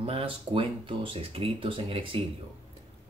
Más cuentos escritos en el exilio.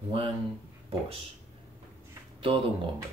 Juan Bosch. Todo un hombre.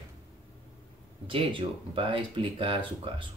Yello va a explicar su caso.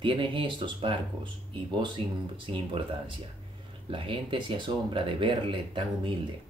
Tiene gestos parcos y voz sin, sin importancia. La gente se asombra de verle tan humilde.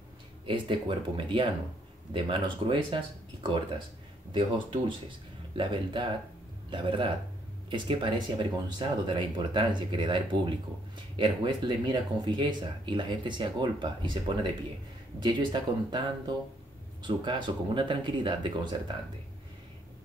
Es de cuerpo mediano, de manos gruesas y cortas, de ojos dulces. La verdad, la verdad es que parece avergonzado de la importancia que le da el público. El juez le mira con fijeza y la gente se agolpa y se pone de pie. Yello está contando su caso con una tranquilidad desconcertante.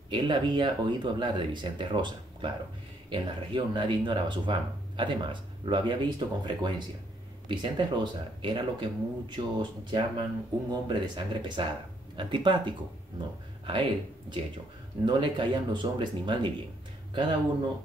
Él había oído hablar de Vicente Rosa, claro. En la región nadie ignoraba su fama. Además, lo había visto con frecuencia. Vicente Rosa era lo que muchos llaman un hombre de sangre pesada. Antipático, no. A él, Yello, no le caían los hombres ni mal ni bien. Cada uno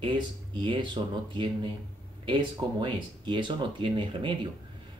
es y eso no tiene, es como es y eso no tiene remedio.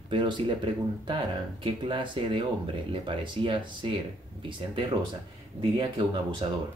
Pero si le preguntaran qué clase de hombre le parecía ser Vicente Rosa, diría que un abusador.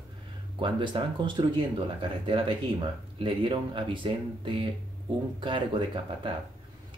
Cuando estaban construyendo la carretera de Jima, le dieron a Vicente un cargo de capataz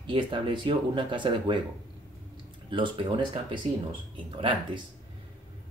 y estableció una casa de juego. Los peones campesinos, ignorantes,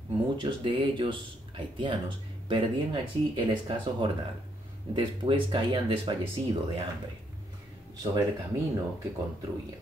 muchos de ellos haitianos, perdían allí el escaso jornal. Después caían desfallecidos de hambre sobre el camino que construían.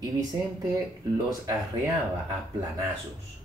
Y Vicente los arreaba a planazos.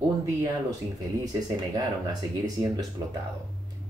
Un día los infelices se negaron a seguir siendo explotados.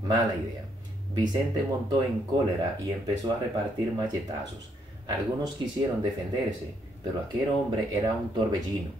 Mala idea. Vicente montó en cólera y empezó a repartir machetazos. Algunos quisieron defenderse, pero aquel hombre era un torbellino.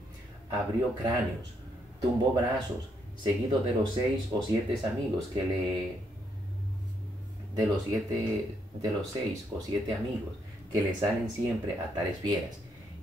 Abrió cráneos, tumbó brazos, seguido de los seis o siete amigos que le de los siete de los seis o siete amigos que le salen siempre a tales fieras.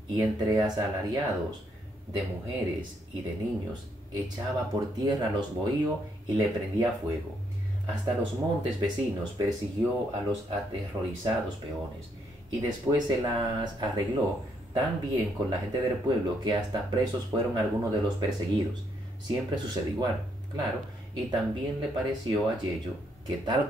Y entre asalariados de mujeres y de niños echaba por tierra los bohíos y le prendía fuego. Hasta los montes vecinos persiguió a los aterrorizados peones. Y después se las arregló tan bien con la gente del pueblo que hasta presos fueron algunos de los perseguidos siempre sucede igual, claro, y también le pareció a Yello que tal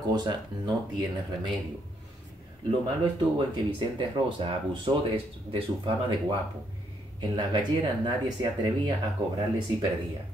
cosa no tiene remedio. Lo malo estuvo en que Vicente Rosa abusó de, de su fama de guapo. En la gallera nadie se atrevía a cobrarle si perdía.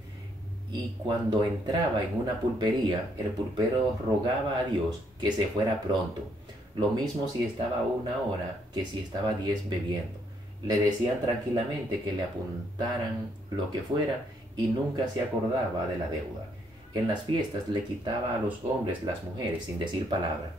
Y cuando entraba en una pulpería, el pulpero rogaba a Dios que se fuera pronto. Lo mismo si estaba una hora que si estaba diez bebiendo. Le decían tranquilamente que le apuntaran lo que fuera y nunca se acordaba de la deuda. En las fiestas le quitaba a los hombres las mujeres sin decir palabra.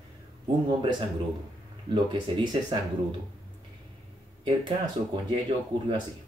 Un hombre sangrudo, lo que se dice sangrudo. El caso con Yello ocurrió así.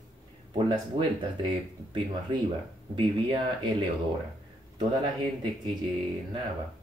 Por las vueltas de Pino Arriba vivía Eleodora. Toda la gente que llenaba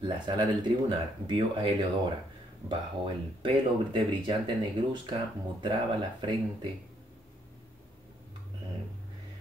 la sala del tribunal vio a Eleodora. Bajo el pelo de brillante negruzca mutraba la frente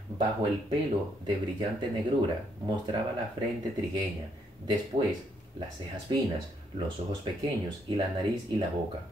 Bajo el pelo de brillante negrura mostraba la frente trigueña, después las cejas finas, los ojos pequeños y la nariz y la boca.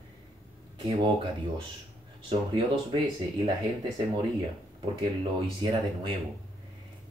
¡Qué boca, Dios! Sonrió dos veces y la gente se moría porque lo hiciera de nuevo.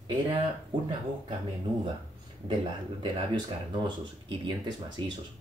Era una boca menuda, de, de labios carnosos y dientes macizos.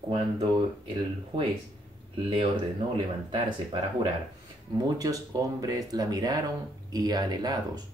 Cuando el juez le ordenó levantarse para jurar, Muchos hombres la miraron y alelados.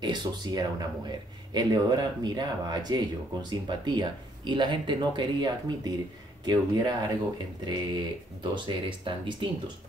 Eso sí era una mujer. Eleodora miraba a Yello con simpatía y la gente no quería admitir que hubiera algo entre dos seres tan distintos.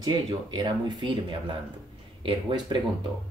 Yello era muy firme hablando. El juez preguntó,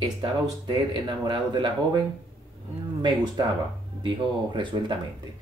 ¿Estaba usted enamorado de la joven? Me gustaba, dijo resueltamente.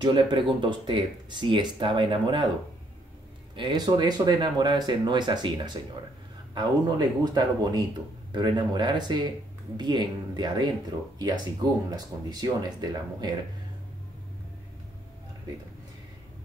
Yo le pregunto a usted si estaba enamorado. Eso eso de enamorarse no es así, señora. A uno le gusta lo bonito, pero enamorarse bien de adentro y así según las condiciones de la mujer.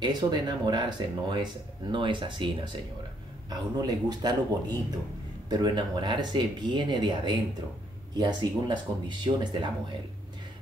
Eso de enamorarse no es, no es así, señora. A uno le gusta lo bonito, pero enamorarse viene de adentro y así según las condiciones de la mujer.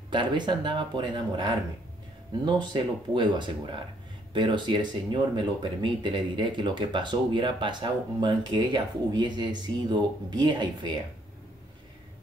Tal vez andaba por enamorarme, no se lo puedo asegurar pero si el Señor me lo permite, le diré que lo que pasó hubiera pasado man que ella hubiese sido vieja y fea.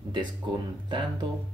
Descontando,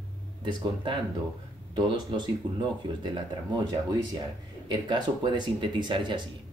descontando todos los circunloquios de la tramoya judicial, el caso puede sintetizarse así.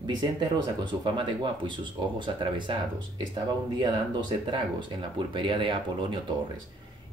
Vicente Rosa, con su fama de guapo y sus ojos atravesados, estaba un día dándose tragos en la pulpería de Apolonio Torres,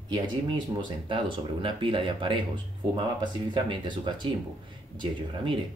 y allí mismo, sentado sobre una pila de aparejos, fumaba pacíficamente su cachimbo, Yello Ramírez.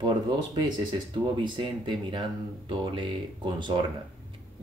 Por dos veces estuvo Vicente mirándole con sorna.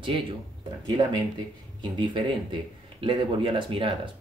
Yello, tranquilamente, indiferente, le devolvía las miradas.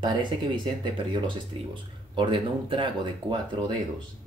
Parece que Vicente perdió los estribos, ordenó un trago de cuatro dedos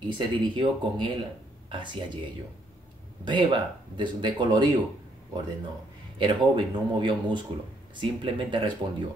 y se dirigió con él hacia Yello. Beba, de, de colorío, ordenó. El joven no movió músculo, simplemente respondió.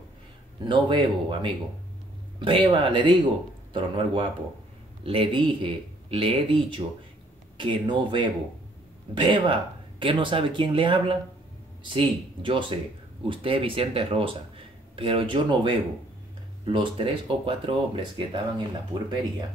No bebo, amigo. Beba, le digo, tronó el guapo. Le dije, le he dicho que no bebo. Beba, ¿que no sabe quién le habla? Sí, yo sé, usted Vicente Rosa, pero yo no bebo. Los tres o cuatro hombres que estaban en la pulpería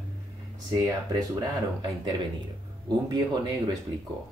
se apresuraron a intervenir. Un viejo negro explicó.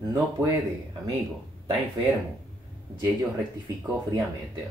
No puede, amigo, está enfermo. Yello rectificó fríamente.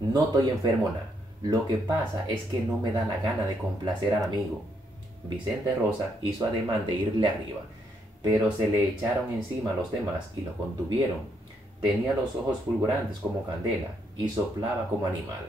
no estoy enfermo nada. Lo que pasa es que no me da la gana de complacer al amigo. Vicente Rosa hizo ademán de irle arriba, pero se le echaron encima los demás y lo contuvieron. Tenía los ojos fulgurantes como candela y soplaba como animal.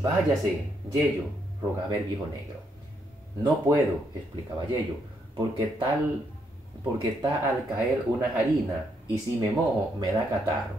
Váyase, Yello, rogaba el viejo negro. No puedo, explicaba Yello, porque tal porque está al caer una harina y si me mojo me da catarro.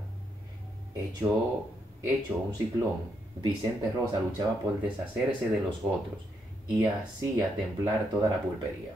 Hecho, hecho un ciclón, Vicente Rosa luchaba por deshacerse de los otros y hacía temblar toda la pulpería.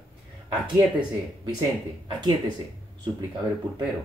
Aquiétese, Vicente, aquiétese, suplicaba el pulpero.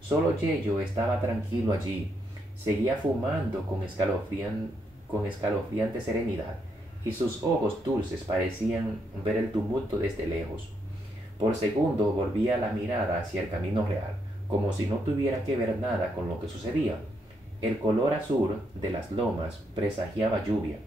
Solo Yello estaba tranquilo allí, seguía fumando con, con escalofriante serenidad y sus ojos dulces parecían ver el tumulto desde lejos. Por segundo volvía la mirada hacia el camino real, como si no tuviera que ver nada con lo que sucedía. El color azul de las lomas presagiaba lluvia.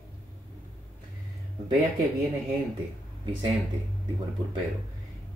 Vea que viene gente, Vicente, dijo el pulpero.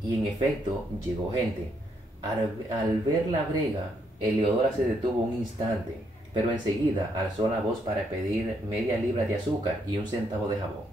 Y en efecto llegó gente. Al, ver la brega, Eleodora se detuvo un instante, pero enseguida alzó la voz para pedir media libra de azúcar y un centavo de jabón.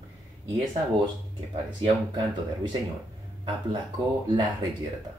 Y esa voz, que parecía un canto de ruiseñor, aplacó la reyerta.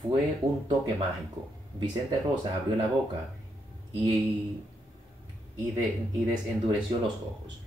Fue un toque mágico. Vicente Rosa abrió la boca y, y, y desendureció los ojos.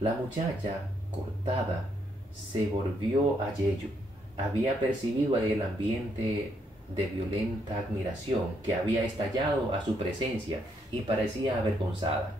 La muchacha, cortada, se volvió a Yeyo. Había percibido el ambiente de violenta admiración que había estallado a su presencia y parecía avergonzada.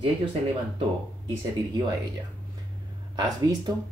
Yello se levantó y se dirigió a ella. ¿Has visto?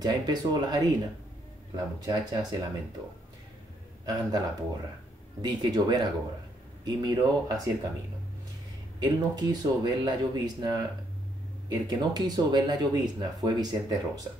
Ya empezó la harina. La muchacha se lamentó. Anda la porra. Di que llover ahora. Y miró hacia el camino. Él no quiso ver la llovizna. El que no quiso ver la llovizna fue Vicente Rosa.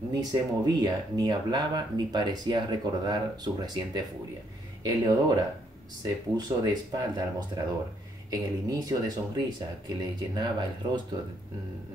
Ni se movía, ni hablaba, ni parecía recordar su reciente furia. Eleodora se puso de espalda al mostrador. En el inicio de sonrisa que le llenaba el rostro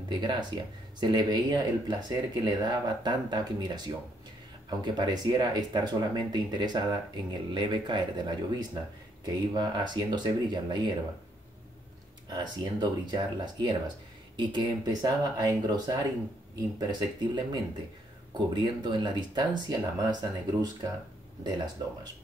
de gracia, se le veía el placer que le daba tanta admiración. Aunque pareciera estar solamente interesada en el leve caer de la llovizna que iba haciéndose brillar la hierba, haciendo brillar las hierbas, y que empezaba a engrosar imperceptiblemente, cubriendo en la distancia la masa negruzca de las lomas.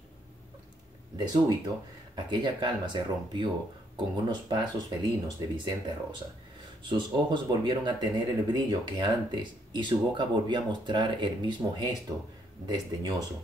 De súbito, aquella calma se rompió con unos pasos felinos de Vicente Rosa, sus ojos volvieron a tener el brillo que antes y su boca volvió a mostrar el mismo gesto desdeñoso.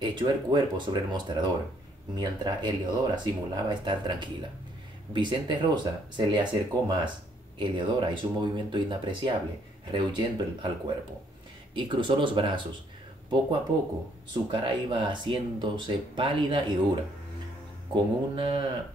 Echó el cuerpo sobre el mostrador, mientras Eleodora simulaba estar tranquila. Vicente Rosa se le acercó más. Eleodora hizo un movimiento inapreciable, rehuyendo al cuerpo, y cruzó los brazos. Poco a poco su cara iba haciéndose pálida y dura. Con una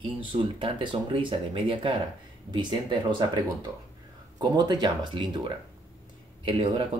insultante sonrisa de media cara, Vicente Rosa preguntó, ¿Cómo te llamas, lindura? Eleodora,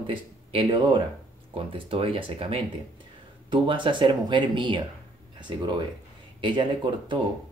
Eleodora, contestó ella secamente, Tú vas a ser mujer mía, Ella le cortó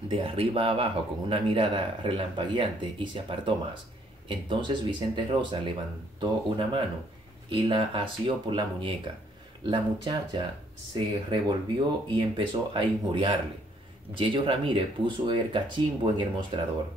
de arriba a abajo con una mirada relampagueante y se apartó más. Entonces Vicente Rosa levantó una mano y la asió por la muñeca. La muchacha se revolvió y empezó a injuriarle. Yello Ramírez puso el cachimbo en el mostrador.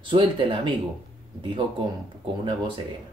Suéltela, amigo, dijo con, una voz serena.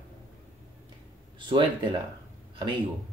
Suéltela, amigo,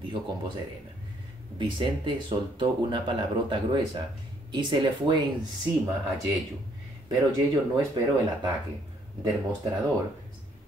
dijo con voz serena. Vicente soltó una palabrota gruesa y se le fue encima a Yello. Pero Yello no esperó el ataque. Del mostrador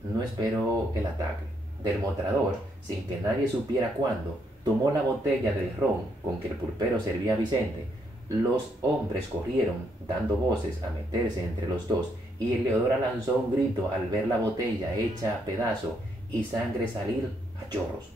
no esperó el ataque. Del mostrador, sin que nadie supiera cuándo, tomó la botella del ron con que el pulpero servía a Vicente. Los hombres corrieron, dando voces, a meterse entre los dos, y Eleodora lanzó un grito al ver la botella hecha a pedazo y sangre salir a chorros.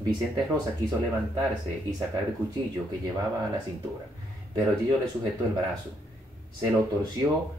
Vicente Rosa quiso levantarse y sacar el cuchillo que llevaba a la cintura, pero Gillo le sujetó el brazo. Se lo torció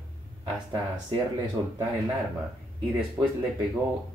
hasta hacerle soltar el arma y después le pegó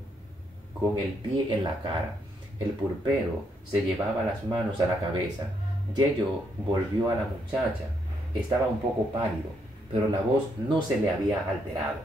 con el pie en la cara. El pulpero se llevaba las manos a la cabeza. Yello volvió a la muchacha. Estaba un poco pálido, pero la voz no se le había alterado.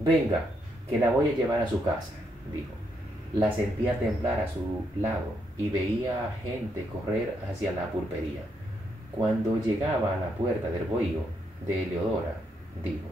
Venga, que la voy a llevar a su casa, dijo. La sentía temblar a su lado y veía gente correr hacia la pulpería. Cuando llegaba a la puerta del bohío de Eleodora, dijo,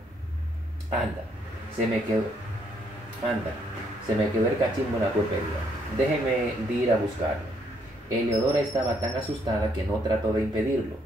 anda, se me quedó, anda, se me quedó el cachimbo en la pulpería, déjeme ir a buscarlo. Eleodora estaba tan asustada que no trató de impedirlo.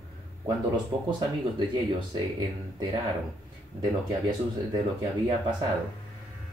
Cuando los pocos amigos de Yello se enteraron de lo que había, de lo que había pasado,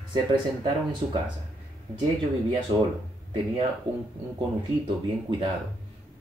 se presentaron en su casa. Yello vivía solo, tenía un, conujito bien cuidado,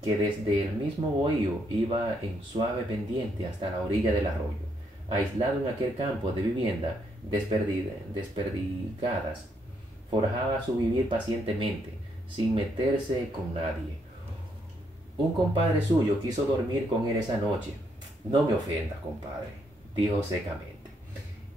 que desde el mismo bohío iba en suave pendiente hasta la orilla del arroyo. Aislado en aquel campo de vivienda desperdicadas, forjaba su vivir pacientemente, sin meterse con nadie. Un compadre suyo quiso dormir con él esa noche. No me ofenda, compadre, dijo secamente.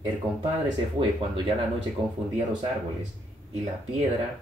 El compadre se fue cuando ya la noche confundía los árboles y la piedra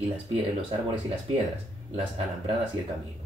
y las los árboles y las piedras, las alambradas y el camino.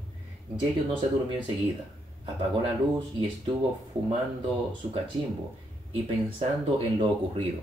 Yello no se durmió enseguida, apagó la luz y estuvo fumando su cachimbo y pensando en lo ocurrido.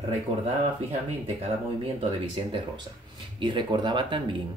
Recordaba fijamente cada movimiento de Vicente Rosa y recordaba también,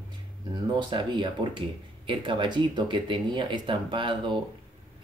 no sabía por qué, el caballito que tenía estampado,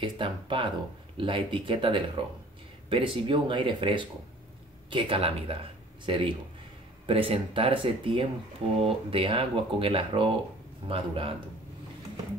estampado la etiqueta del ron. Percibió un aire fresco. ¡Qué calamidad! se dijo presentarse tiempo de agua con el arroz madurando.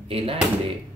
El aire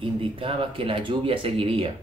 indicaba que la lluvia seguiría.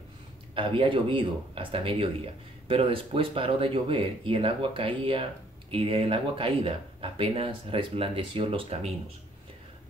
Había llovido hasta mediodía, pero después paró de llover y el agua caía y el agua caída apenas resplandeció los caminos.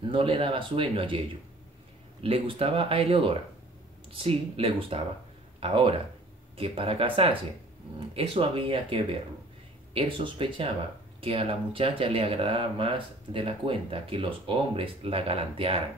No le daba sueño a Yello. ¿Le gustaba a Eleodora? Sí, le gustaba. Ahora, que para casarse, eso había que verlo. Él sospechaba que a la muchacha le agradaba más de la cuenta que los hombres la galantearan.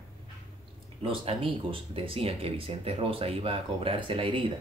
Los amigos decían que Vicente Rosa iba a cobrarse la herida.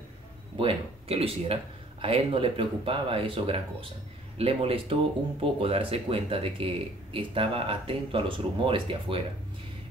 Bueno, que lo hiciera. A él no le preocupaba eso gran cosa. Le molestó un poco darse cuenta de que estaba atento a los rumores de afuera.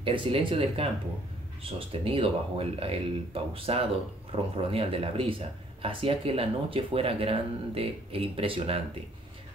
El silencio del campo, sostenido bajo el, el pausado ronroneal de la brisa, hacía que la noche fuera grande e impresionante.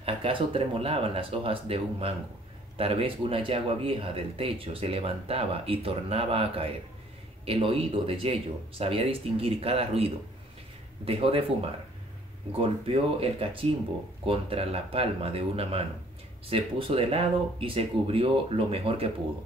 ¿Acaso tremolaban las hojas de un mango? Tal vez una yagua vieja del techo se levantaba y tornaba a caer. El oído de Yello sabía distinguir cada ruido. Dejó de fumar. Golpeó el cachimbo contra la palma de una mano. Se puso de lado y se cubrió lo mejor que pudo.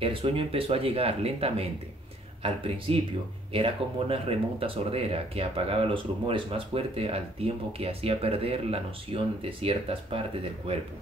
El sueño empezó a llegar lentamente. Al principio era como una remota sordera que apagaba los rumores más fuerte al tiempo que hacía perder la noción de ciertas partes del cuerpo.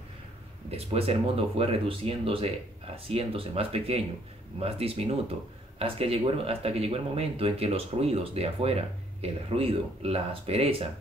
Después el mundo fue reduciéndose, haciéndose más pequeño, más disminuto, hasta que, llegó hasta que llegó el momento en que los ruidos de afuera, el ruido, la aspereza,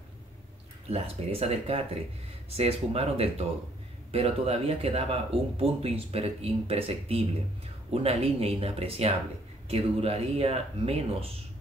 la aspereza del catre, se esfumaron del todo. Pero todavía quedaba un punto imperceptible, una línea inapreciable, que duraría menos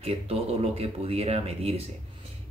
que todo lo que pudiera medirse.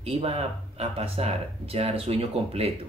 Iba a pasar ya el sueño completo.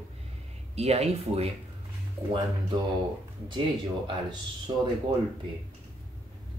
Y ahí fue cuando Yello alzó de golpe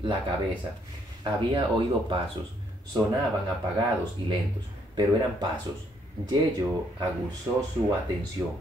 la cabeza. Había oído pasos, sonaban apagados y lentos, pero eran pasos. Yello aguzó su atención.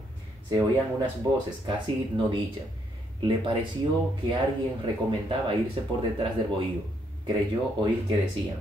Se oían unas voces casi no dichas le pareció que alguien recomendaba irse por detrás del bohío. Creyó oír que decían,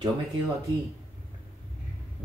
yo me quedo aquí.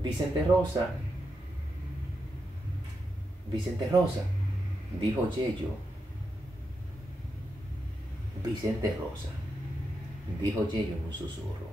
Vicente Rosa, Vicente Rosa, dijo Yello. Vicente Rosa, dijo Yello en un susurro.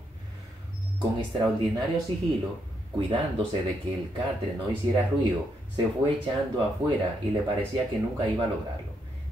Con extraordinario sigilo, cuidándose de que el catre no hiciera ruido, se fue echando afuera y le parecía que nunca iba a lograrlo.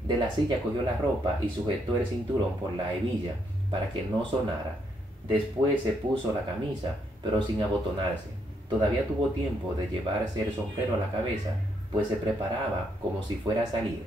De la silla cogió la ropa y sujetó el cinturón por la hebilla para que no sonara. Después se puso la camisa, pero sin abotonarse. Todavía tuvo tiempo de llevarse el sombrero a la cabeza, pues se preparaba como si fuera a salir.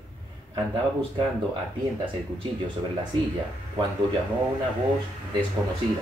Andaba buscando a tientas el cuchillo sobre la silla cuando llamó una voz desconocida.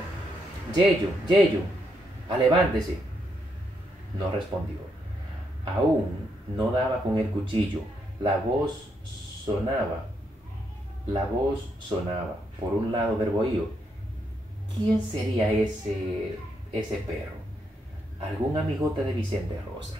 Yeyo, Yeyo, levántese. No respondió. Aún no daba con el cuchillo. La voz sonaba. La voz sonaba por un lado del bohío. ¿Quién sería ese, ese perro? Algún amigote de Vicente Rosa.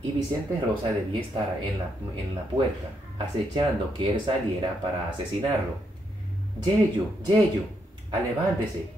Y Vicente Rosa debía estar en la, en la puerta, acechando que él saliera para asesinarlo. Yeyo, Yeyo, levántese.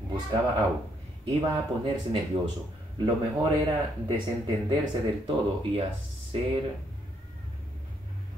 Buscaba aún. Iba a ponerse nervioso. Lo mejor era desentenderse del todo y hacer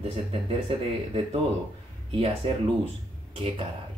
desentenderse de, de todo y hacer luz. ¡Qué caray!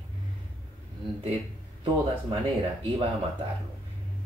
De todas maneras iba a matarlo.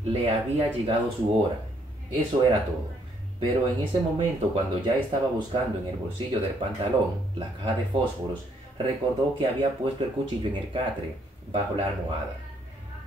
Le había llegado su hora. Eso era todo. Pero en ese momento, cuando ya estaba buscando en el bolsillo del pantalón la caja de fósforos, recordó que había puesto el cuchillo en el catre bajo la almohada.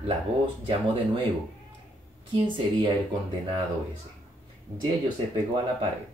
La voz llamó de nuevo. ¿Quién sería el condenado ese? Yello se pegó a la pared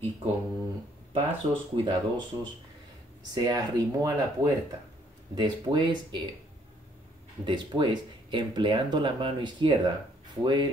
y con pasos cuidadosos se arrimó a la puerta. Después, eh, después empleando la mano izquierda, fue,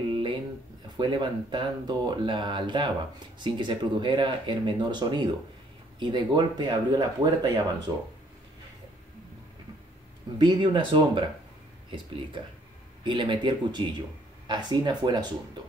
levantando la aldaba sin que se produjera el menor sonido y de golpe abrió la puerta y avanzó. Vi de una sombra, explica, y le metí el cuchillo. Así no fue el asunto.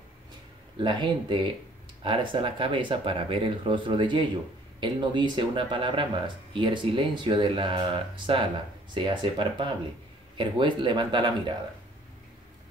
La gente alza la cabeza para ver el rostro de Yello él no dice una palabra más y el silencio de la sala se hace palpable. El juez levanta la mirada.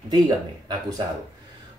Dígame, acusado,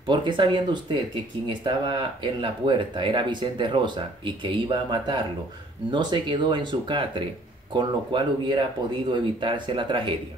¿por qué sabiendo usted que quien estaba en la puerta era Vicente Rosa y que iba a matarlo, no se quedó en su catre, con lo cual hubiera podido evitarse la tragedia?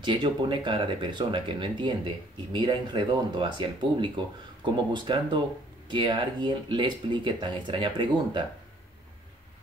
Yello pone cara de persona que no entiende y mira en redondo hacia el público como buscando que alguien le explique tan extraña pregunta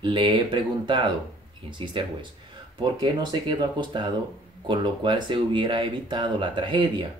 le he preguntado, insiste el juez, ¿por qué no se quedó acostado con lo cual se hubiera evitado la tragedia?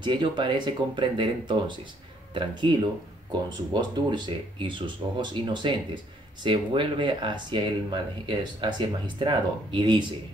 Yello parece comprender entonces, tranquilo, con su voz dulce y sus ojos inocentes, se vuelve hacia el, magistrado y dice,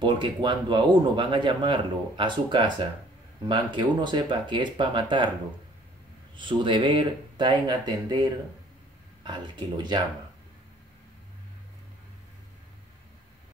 porque cuando a uno van a llamarlo a su casa, man que uno sepa que es para matarlo, su deber está en atender al que lo llama.